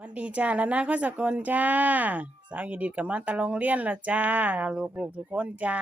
สวัสดีจ้าแล้วนะข้อสกลจ้า สาวอยู่ดีกับมาตะลงเรียนละจ้าลูกลูกทุกคนจ้า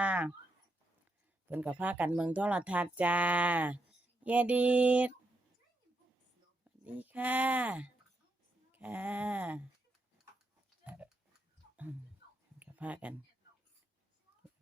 เพิ่นกับพากันเมืองโทรทัศน์จ้าเยดีดสวัสดีค่ะ ค่ะกับพากัน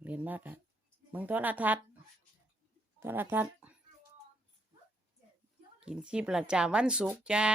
เรียนมากอะเมืองโทรทัศน์โทรทัศน์กินชีพละจ้าวันศุกร์จ้า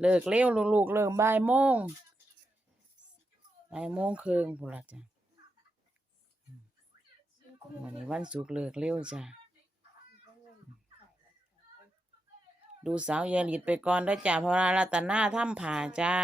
เลิกเร็วลูกๆเลิกบ่ายโมงบ่ายโมงครึ่งพุ่นละจ้ะวันนี้วันศุกร์เลิกเร็วจ้ะดูสาวยายหลิดไปก่อนเด้จ้ะพราะว่ารัตนาทำผาจ้า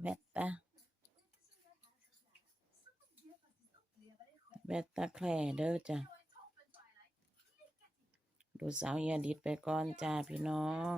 แม่ตาแม่ตาแคร่เด้อจ้ะดูสาวยายหลิดไปก่อนจ้าพี่น้อง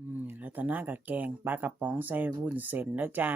อืมแล้วตอนหน้ากับแกงปลากระป๋องใส่วุ้นเส้นแล้วจ้า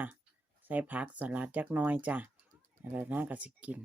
ใส่ผักสลัดจักหน้อยจ้าแล้วหน้าก็สิกิน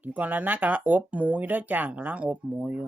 กินก่อนแล้วหน้าก็อบหมูอยู่เด้วจ้ากำลังอบหมูอยู่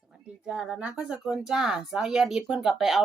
สวัสดีจ้าแล้วนะก็สกลจ้าสาวยาดิดเพิ่นกลับไปเอา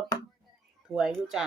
ถ้วยอยู่จ้า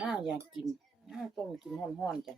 น่าอยากกินน่าต้องกินห้อนๆจ้ะ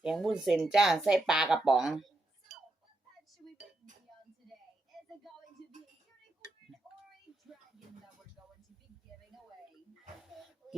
แกงวุ้นเส้นจ้าใส่ปลากระป๋อง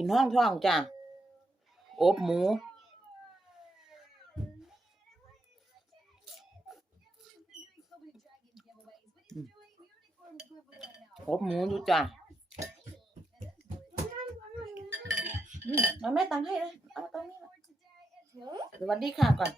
กินห้องท้องจ้ะอบหมูอบหมูดูจ้ะมาแม่ตังให้เลยเอาตังนี่มาสวัสดีค่ะก่อน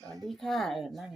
สวัสดีค่ะเออนั่ง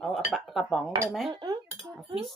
เอาเอาปะกระป๋องเลยไหมเอาฟิส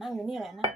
นั่งอยู่นี่แหละนั่ง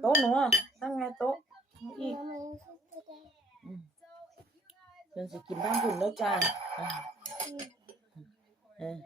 โต๊ะหนูอะนั่งไงโต๊ะเอาอีกอืมเพิ่นสิกินบ้างคุณแล้วจ้าอ่าเออ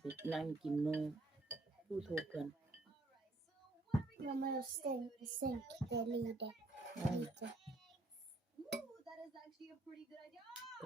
ไปนั่งกินนูดูถูกกัน Mamma sänk, sänk det lite. อืม lite.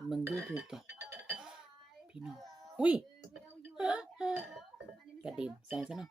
เป็นมึงดูถูกกันพี่น้อง อุ้ยกระเด็นใส่ซะหน่อย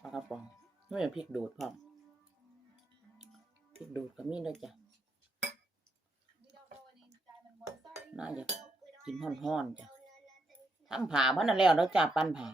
ปลากระป๋องไม่เอาพริกดูดพร้อพริกดูดก็มีด้วยจ้ะ น่าจะกินห้อนๆจ้ะ ทำผ่ามันนั่นแล้วแล้วจ้ะปั้นผ่า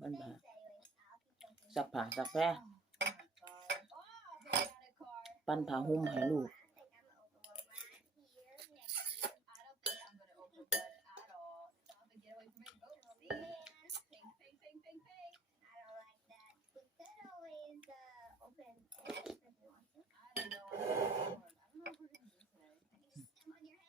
ปั้นผ่าสับผ่าสับแพร่ปั้นผ่าหุ้มให้ลูก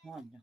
one. My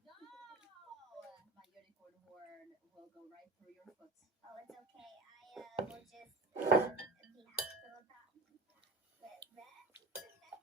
unicorn horn will go right through your foot. Oh, it's okay. I uh, will just uh, be hospital that.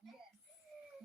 Yes.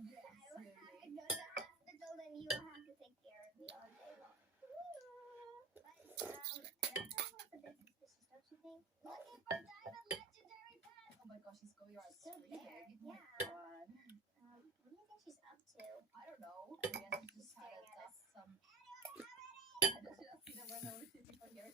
Yes. I will have to go to hospital and you will have to take care of me all day long. But, um, that's a bit suspicious, don't you think? Looking for diamond legendary! Oh my gosh, he's going around so.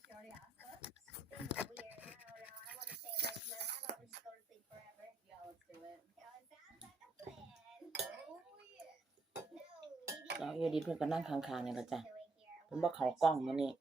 เราอยู่ดีเพื่อนก็นั่งค้างๆเนี่ยละจ้ะเป็นบ่เขากล้องมันนี่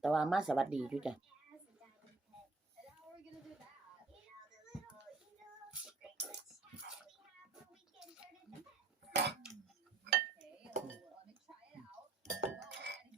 แต่ว่ามาสวัสดีจ้ะ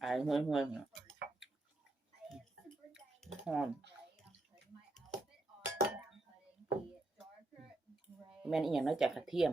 ไอเมือยเมื่อยหอนแม่นเอียงนอกจากกระเทียม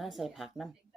น่าใส่ผักน้ำ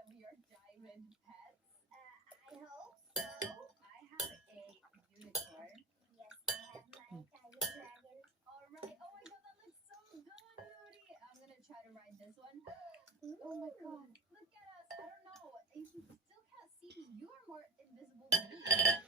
Oh my god. Look at us. I don't know. You still can't see me. You are more invisible than me.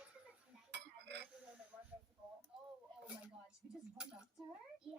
Oh, oh my god. Should we just run after her? Yeah.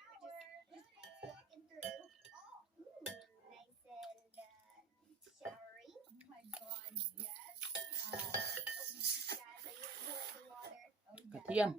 เทียม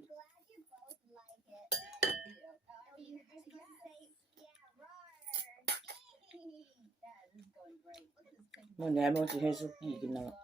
มื่อไหร่มันจะให้ซุกี้กินเนาะ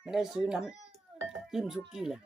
ไม่ได้ซื้อน้ำจิ้มซุกี้เลย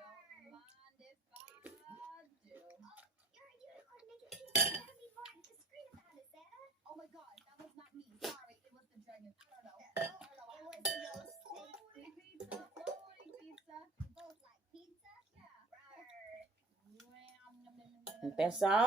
แต่เศร้า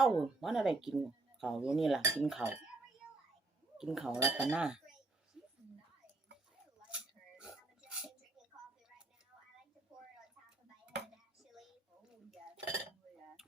วันอะไรกินเขาอยู่นี่ล่ะ กินเขากินเขารัตนา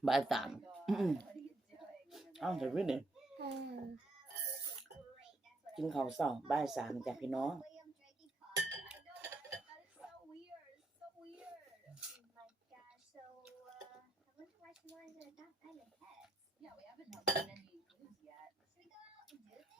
บ่ายสามอ้าวเดี๋ยววิ่งกินเขาเศร้าบ่ายสามจากพี่น้อง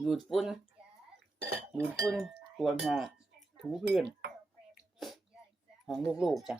หยุดฝุ่นหยุดฝุ่นตัวนหาถูเพื่อนของลูกๆจ้ะ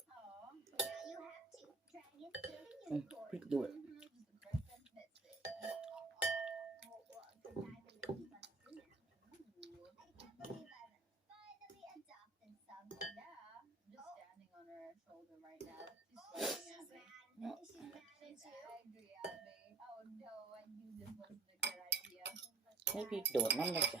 ให้พี่โดดน้ำเลยจ้ะ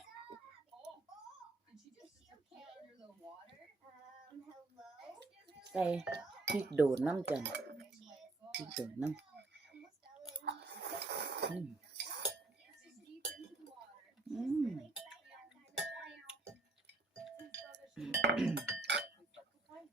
ใส่พี่โดดน้ำจ้ะพี่โดดน้ำอืมอืม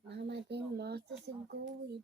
มามาเดินมอสซิงกูอิด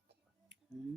อืม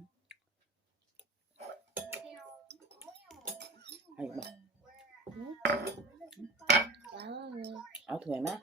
ให้บ้า เอาถ้วยมา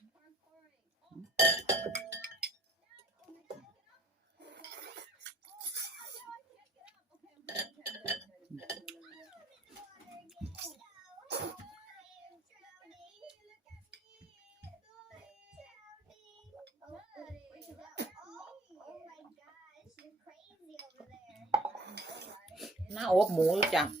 หน้าอบหมูจัง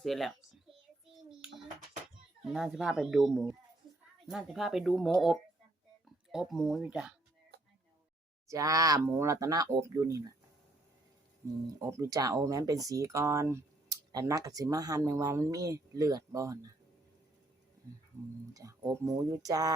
เสร็จแล้ว น่าจะพาไปดูหมู น่าจะพาไปดูหมูอบ อบหมูอยู่จ้ะ จ้า หมูรัตนาอบอยู่นี่นะนี่อบอยู่จ้าโอแม่เป็นสีก่อนแต่นักกับสิมาหันแมงวันมันมีเลือดบอนนะจ้ะอบหมูอยู่จ้า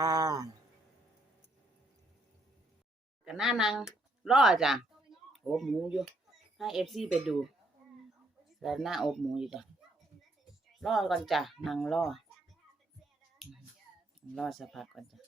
กันหน้านางล่อจ้าอบหมูอยู่ ให้เอฟซีไปดูแต่หน้าอบหมูอยู่จ้า รอก่อนจ้ะนั่งรอรอสักพักก่อนจ้ะ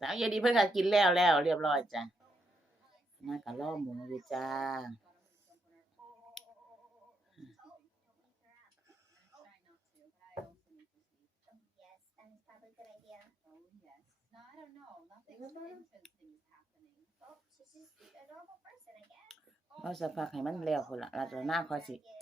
สาวเยดีเพิ่งก็กินแล้วแล้วเรียบร้อยจ้ะน่ากับล่อหมูอยู่จ้า Yes, that is probably a good idea. Oh, yes. No, I don't know. Nothing interesting is happening. Oh, she's just a normal person, I guess. รอสักพักให้มันแล้วคนละแล้วจะหน้าคอยสิ Good.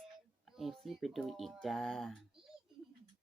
เอฟซีไปดูอีกจ้า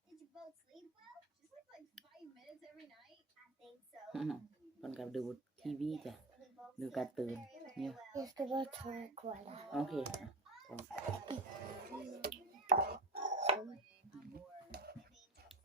Did you both sleep well? She sleeps like five minutes every night. I think so. คนกับดูทีวีจ้ะ We both ดู slept การ์ตูน very, very เนี่ย well. Jag ska bara ta en cola. โอเคอะ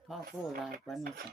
พ่อพูดอะไรกันมาสิ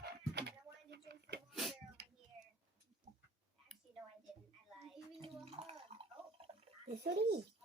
I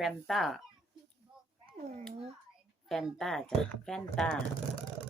ฟนต้า Mm. แฟนต้าจ้ะแฟนต้า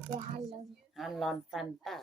Det är hallon. ฮันลอนแฟนต้า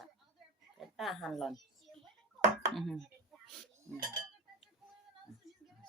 แฟนต้าฮันลอนอือหืออืม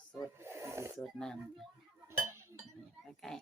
สดนี่สดน้ำจ้ะใกล้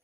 ๆ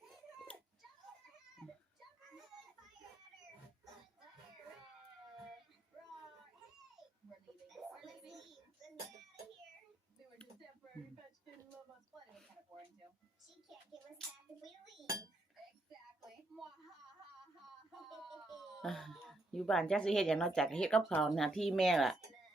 อยู่บ้านจักสิเฮ็ดหยังนอกจากเฮ็ดกับข้าหน้าที่แม่ล่ะ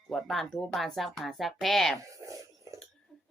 กวาดบ้านถูบ้านซักผ้าซักแพร่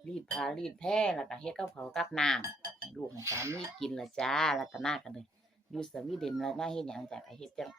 รีดผ้ารีดแพร่แล้วก็เฮ็ดกับข้ากับน้ำให้ลูกให้สามีกินละจ้ารัตนากันเลยอยู่สวีเดนแล้วน่าเฮ็ดหยังจ้ะก็เฮ็ดจัง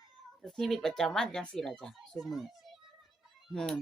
ชีวิตประจำวันจังซี่ล่ะจ้ะซุมืออืม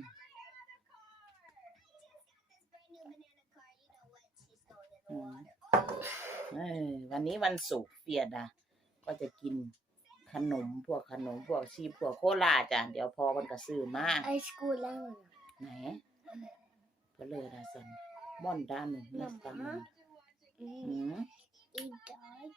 เออวันนี้วันศุกร์เปียดอะ ก็จะกิน ขนมพวกขนมพวกชีพวกโคลาจ้ะเดี๋ยวพอมันก็ซื้อมา I skolan. ไหนก็เลยดาสันม่อนด้านหนึ่งนักตัง Mamma. อื Mm. ม Idag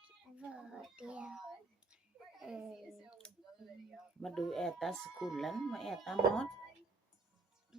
var det... Eh, มาดูแอร์ตาสกุลแล้วมาแอร์ตามอส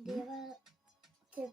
det var typ...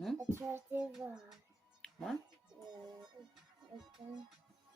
Mm. Jag tror att det var... Va? Eh, utan-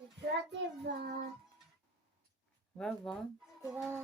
jag tror att det var... ว่าว่า Det var...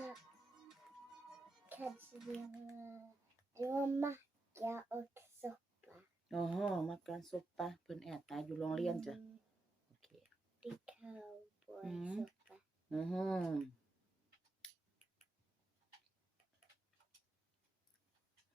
Kanske det var... Det var macka och soppa. โอ้โหมาการซุปปะเพิ่นแอร์ตาอยู่โรงเรียนจ้ะ Mm, โอเค Det är cowboysoppa. Mm. อือฮึ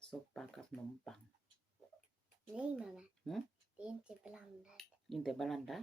ซุปปลากับขนมปัง Nej mamma. Mm. Det är inte blandat. ยินแต่บาลันดา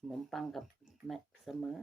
โอเค Mm. เอาจิ้มจิ้มเหรอไหนขนมปังกับแม่เสมอ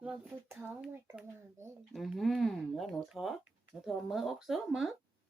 Man får ta mycket om man vill. อือหือแล้วหนูทอดหนูทอดมืออกเสือมือ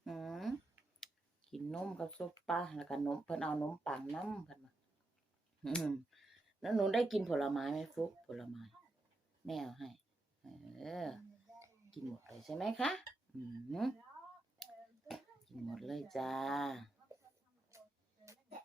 อืมกินนมกับซุปปลาแล้วก็นมเพิ่นเอานมปังน้ำเพิ่นมาอืมแล้วหนูได้กินผลไม้ไหมฟลุกผลไม้แม่เอาให้เออกินหมดเลยใช่ไหมคะอืมกินหมดเลยจ้าอาจ้ะ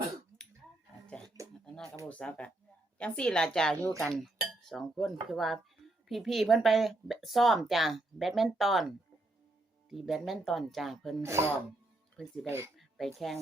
ตอน หน้ากับลูกสาวกะจังสี่ล่ะจ้าอยู่กันสองคนคือว่า พี่ๆเพิ่นไปซ้อมจ้าแบดมินตันที่แบดมินตันจ้าเพิ่นซ้อม เพิ่นสิได้ไปแข่ง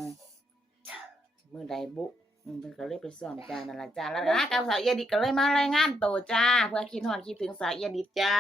มื้อใดบุอืมเพิ่นก็เลยไปซ้อมจ้านั่นล่ะจ้าแล้วนะกับสาวเอียดิตก็เลยมารายงานโตวจ้า เพื่อคิดฮอดคิดถึงสาวเอียดิตจ้า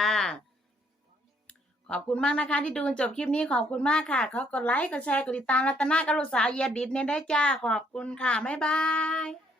ขอบคุณมากนะคะ ที่ดูจนจบคลิปนี้ขอบคุณมากค่ะ เขากดไลค์กดแชร์กดติดตามรัตนากับลูกสาวเอียดิตเนี่ยได้จ้า ขอบคุณค่ะ บ๊ายบาย